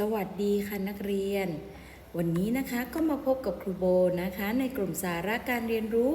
สวัสดีค่ะนักเรียน วันนี้นะคะก็มาพบกับครูโบนะคะในกลุ่มสาระการเรียนรู้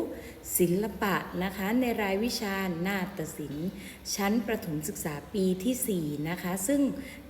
ศิลปะนะคะในรายวิชานาฏศิลป์ชั้นประถมศึกษาปีที่ 4 นะคะ ซึ่ง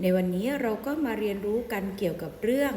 ในวันนี้เราก็มาเรียนรู้กันเกี่ยวกับเรื่อง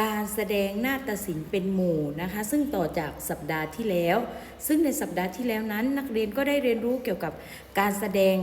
การแสดงนาฏศิลป์เป็นหมู่นะคะ ซึ่งต่อจากสัปดาห์ที่แล้ว ซึ่งในสัปดาห์ที่แล้วนั้น นักเรียนก็ได้เรียนรู้เกี่ยวกับการแสดง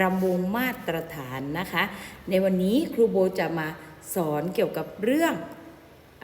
รำวงมาตรฐานนะคะ ในวันนี้ครูโบจะมาสอนเกี่ยวกับเรื่อง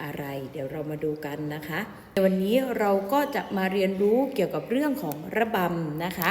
อะไร เดี๋ยวเรามาดูกันนะคะ ในวันนี้เราก็จะมาเรียนรู้เกี่ยวกับเรื่องของระบำนะคะ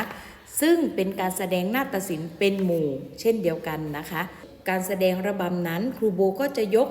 ซึ่งเป็นการแสดงนาฏศิลป์เป็นหมู่ เช่นเดียวกันนะคะ การแสดงระบำนั้นครูโบก็จะยก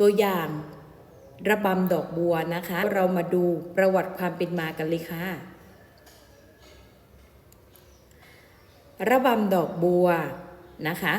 ตัวอย่างระบำดอกบัวนะคะ เรามาดูประวัติความเป็นมากันเลยค่ะ ระบำดอกบัวนะคะ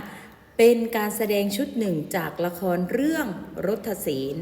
เป็นการแสดงชุดหนึ่งจากละครเรื่องรถศีล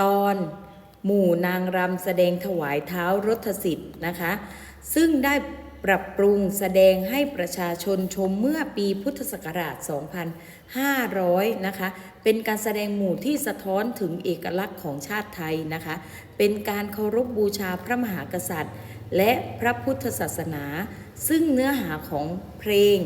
ตอนหมู่นางรำแสดงถวายเท้ารถสิทธิ์นะคะ ซึ่งได้ปรับปรุงแสดงให้ประชาชนชมเมื่อปีพุทธศักราช 2500 นะคะ เป็นการแสดงหมู่ที่สะท้อนถึงเอกลักษณ์ของชาติไทยนะคะ เป็นการเคารพบูชาพระมหากษัตริย์ และพระพุทธศาสนา ซึ่งเนื้อหาของเพลง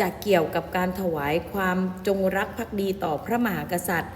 จะเกี่ยวกับการถวายความจงรักภักดีต่อพระมหากษัตริย์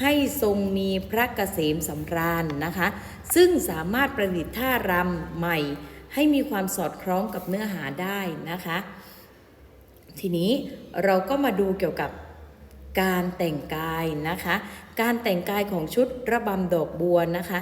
ให้ทรงมีพระเกษมสำราญนะคะ ซึ่งสามารถประดิษฐ์ท่ารำใหม่ ให้มีความสอดคล้องกับเนื้อหาได้นะคะ ทีนี้เราก็มาดูเกี่ยวกับ การแต่งกายนะคะ การแต่งกายของชุดระบำดอกบัวนะคะ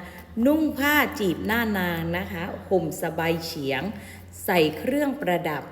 นุ่งผ้าจีบหน้านางนะคะห่มสบายเฉียง ใส่เครื่องประดับ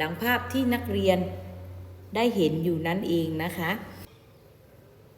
ดังภาพที่นักเรียนได้เห็นอยู่นั่นเองนะคะ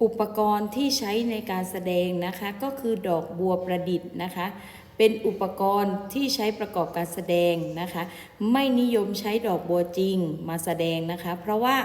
อุปกรณ์ที่ใช้ในการแสดงนะคะก็คือดอกบัวประดิษฐ์นะคะ เป็นอุปกรณ์ที่ใช้ประกอบการแสดงนะคะ ไม่นิยมใช้ดอกบัวจริงมาแสดงนะคะ เพราะว่า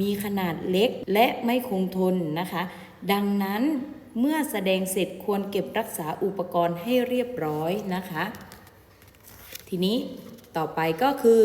มีขนาดเล็กและไม่คงทนนะคะ ดังนั้นเมื่อแสดงเสร็จควรเก็บรักษาอุปกรณ์ให้เรียบร้อยนะคะ ทีนี้ต่อไปก็คือ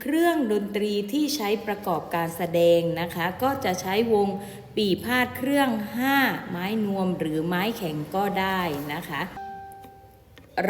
เครื่องดนตรีที่ใช้ประกอบการแสดงนะคะ ก็จะใช้วงปีพาดเครื่อง 5 ไม้นวมหรือไม้แข็งก็ได้นะคะ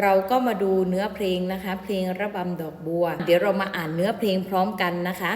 เราก็มาดูเนื้อเพลงนะคะ เพลงระบำดอกบัว เดี๋ยวเรามาอ่านเนื้อเพลงพร้อมกันนะคะ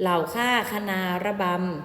เหล่าข้าคณาระบ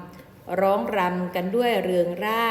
ำร้องรำกันด้วยเรืองร่า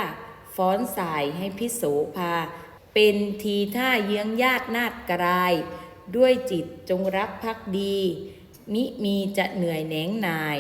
ฟ้อนสายให้พิโสภา เป็นทีท่าเยื้องญาตินาดกราย ด้วยจิตจงรักภักดี มิมีจะเหนื่อยแหนงนาย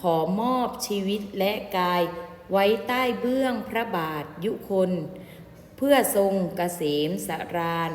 ขอมอบชีวิตและกาย ไว้ใต้เบื้องพระบาทยุคน เพื่อทรงกเกษมสราน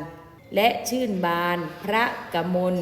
และชื่นบานพระกมล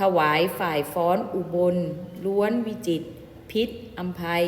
ถวายฝ่ายฟ้อนอุบล ล้วนวิจิต พิษอัมภัย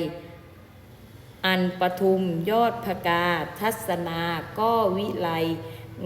อันปทุมยอดพกา ทัศนาก็วิไล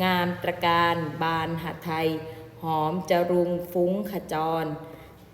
งามตรการบานหไทย หอมจรุงฟุ้งขจร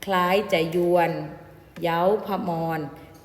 คล้ายจะยวน เย้าพมร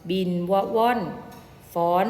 บินวะว่อน ฟ้อน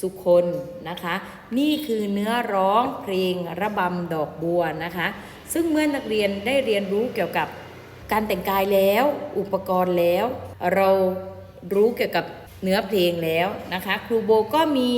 สุคนนะคะ นี่คือเนื้อร้องเพลงระบำดอกบัวนะคะ ซึ่งเมื่อนักเรียนได้เรียนรู้เกี่ยวกับการแต่งกายแล้ว อุปกรณ์แล้ว เรารู้เกี่ยวกับเนื้อเพลงแล้วนะคะ ครูโบก็มี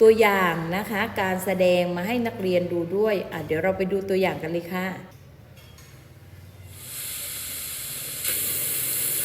ตัวอย่างนะคะ การแสดงมาให้นักเรียนดูด้วยอะเดี๋ยวเราไปดูตัวอย่างกันเลยค่ะ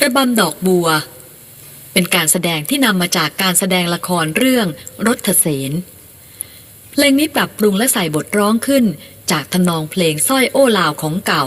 ระบำดอกบัว เป็นการแสดงที่นำมาจากการแสดงละครเรื่องรถเสนเพลงนี้ปรับปรุงและใส่บทร้องขึ้น จากทำนองเพลงสร้อยโอ้ลาวของเก่า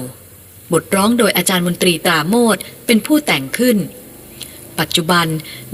บทร้องโดยอาจารย์มนตรีตราโมดเป็นผู้แต่งขึ้น ปัจจุบัน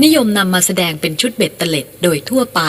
นิยมนำมาแสดงเป็นชุดเบ็ดเตล็ดโดยทั่วไป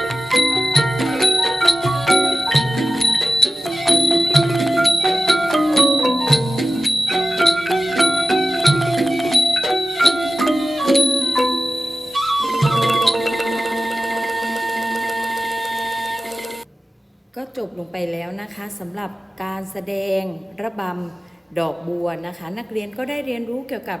จบลงไปแล้วนะคะสำหรับการแสดงระบำดอกบัวนะคะ นักเรียนก็ได้เรียนรู้เกี่ยวกับ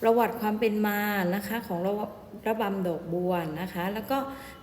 ประวัติความเป็นมานะคะของระระบำดอกบัวนะคะ แล้วก็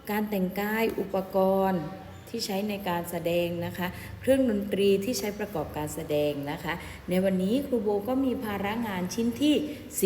การแต่งกายอุปกรณ์ที่ใช้ในการแสดงนะคะ เครื่องดนตรีที่ใช้ประกอบการแสดงนะคะ ในวันนี้ครูโบก็มีภาระงานชิ้นที่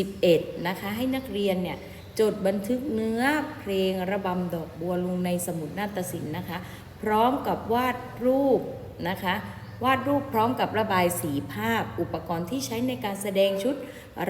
11 นะคะ ให้นักเรียนเนี่ยจดบันทึกเนื้อเพลงระบำดอกบัวลงในสมุดนาฏศิลป์นะคะ พร้อมกับวาดรูปนะคะ วาดรูปพร้อมกับระบายสีภาพ อุปกรณ์ที่ใช้ในการแสดงชุด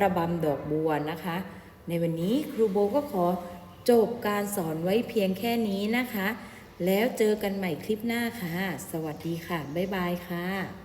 ระบำดอกบัวนะคะ ในวันนี้ครูโบก็ขอจบการสอนไว้เพียงแค่นี้นะคะ แล้วเจอกันใหม่คลิปหน้าค่ะ สวัสดีค่ะ บ๊ายบายค่ะ